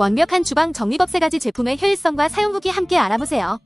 완벽한 주방 정리법 세 가지 제품의 효율성과 사용 후기 함께 알아보세요.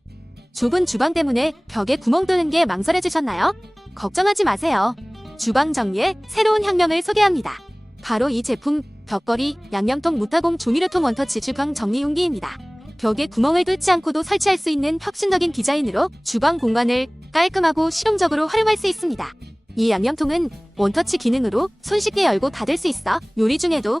좁은 주방 때문에 벽에 구멍 뚫는 게 망설여지셨나요? 걱정하지 마세요. 주방 정리에 새로운 혁명을 소개합니다. 바로 이 제품 벽걸이 양념통 무타공 조미료통 원터치 주방 정리 용기입니다. 벽에 구멍을 뚫지 않고도 설치할 수 있는 혁신적인 디자인으로 주방 공간을 깔끔하고 실용적으로 활용할 수 있습니다. 이 양념통은 원터치 기능으로 손쉽게 열고 닫을 수 있어 요리 중에도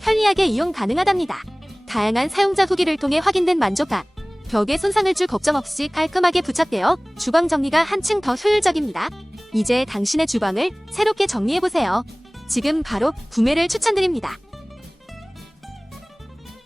편리하게 이용 가능하답니다. 다양한 사용자 후기를 통해 확인된 만족감. 벽에 손상을 줄 걱정 없이 깔끔하게 부착되어 주방 정리가 한층 더 효율적입니다. 이제 당신의 주방을 새롭게 정리해보세요. 지금 바로 구매를 추천드립니다.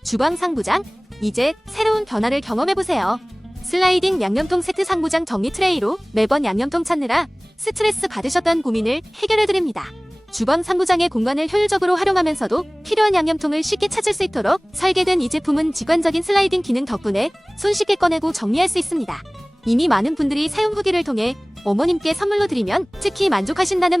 주방 상부장, 이제 새로운 변화를 경험해보세요. 슬라이딩 양념통 세트 상부장 정리 트레이로 매번 양념통 찾느라 스트레스 받으셨던 고민을 해결해드립니다. 주방 상부장의 공간을 효율적으로 활용하면서도 필요한 양념통을 쉽게 찾을 수 있도록 설계된 이 제품은 직관적인 슬라이딩 기능 덕분에 손쉽게 꺼내고 정리할 수 있습니다. 이미 많은 분들이 사용 후기를 통해 어머님께 선물로 드리면 특히 만족하신다는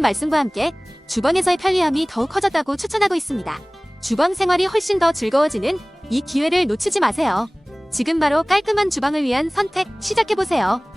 말씀과 함께 주방에서의 편리함이 더욱 커졌다고 추천하고 있습니다. 주방 생활이 훨씬 더 즐거워지는 이 기회를 놓치지 마세요. 지금 바로 깔끔한 주방을 위한 선택 시작해보세요.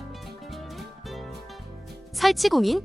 설치 고민?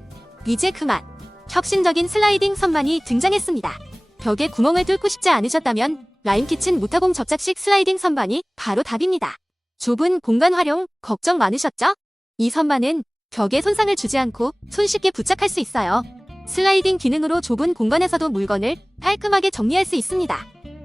이제 그만. 혁신적인 슬라이딩 선반이 등장했습니다. 벽에 구멍을 뚫고 싶지 않으셨다면 라임키친 무타공 접착식 슬라이딩 선반이 바로 답입니다. 좁은 공간 활용 걱정 많으셨죠? 이 선반은 벽에 손상을 주지 않고 손쉽게 부착할 수 있어요. 슬라이딩 기능으로 좁은 공간에서도 물건을 깔끔하게 정리할 수 있습니다.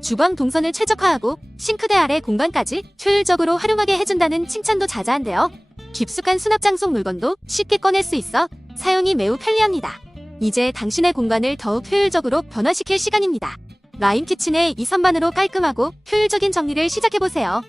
주방 동선을 최적화하고 싱크대 아래 공간까지 효율적으로 활용하게 해준다는 칭찬도 자자한데요. 깊숙한 수납장 속 물건도 쉽게 꺼낼 수 있어 사용이 매우 편리합니다. 이제 당신의 공간을 더욱 효율적으로 변화시킬 시간입니다. 라임 키친의 이 선반으로 깔끔하고 효율적인 정리를 시작해보세요.